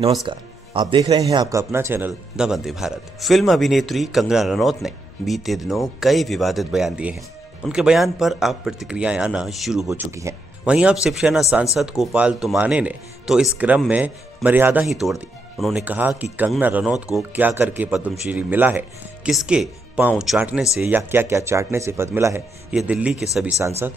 नमस्कार। आप देख रहे हैं आपका अपना channel the Vande Bharat. Film अभिनेत्री कंगना रनौत ने बीते दिनों कई विवादित बयान दिए हैं। उनके बयान पर अब प्रतिक्रियाएँ आना शुरू हो चुकी हैं। वहीं अब शिवसेना सांसद गोपाल तुमाने ने तो इस क्रम में मर्यादा ही तोड़ दी। उन्होंने कहा कि कंगना रनौत को क्या करके पद्मश्री मिला है, किसके पाँव चाटने से या क्या क्या चाटने से पद मिला है, ये दिल्ली के सभी सांसद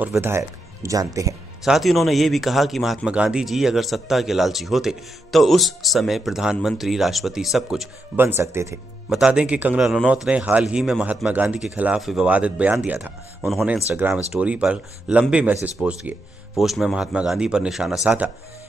और विधायक जानते हैं। साथ ही उन्होंने ये भी कहा कि महात्मा गांधी जी अगर सत्ता के लालची होते तो उस समय प्रधानमंत्री, राष्ट्रपति सब कुछ बन सकते थे। बता दें कि कंगना रनौत ने हाल ही में महात्मा गांधी के खिलाफ विवादित बयान दिया था। उन्होंने इंस्टाग्राम स्टोरी पर लंबे मैसेज पोस्ट किए। पोस्ट में महात्मा गांधी पर निशाना साधा।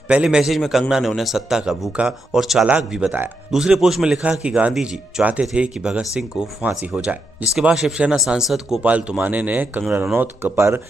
पहले मैसेज में कंगना ने उन्हें सत्ता का भूखा और चालाक भी बताया। दूसरे पोस्ट में लिखा कि गांधी जी चाहते थे कि भगत सिंह को फांसी हो जाए, जिसके बाद शिवसेना सांसद गोपाल तुमाने ने कंगना रनौत पर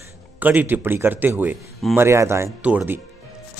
कड़ी टिप्पणी करते हुए मर्यादाएँ तोड़ दी।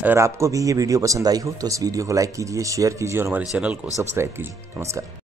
अगर आपको भी ये वीडियो पसंद आई हो तो इस वीडियो को लाइक कीजिए, शेयर कीजिए और हमारे चैनल को सब्सक्राइब कीजिए। नमस्कार।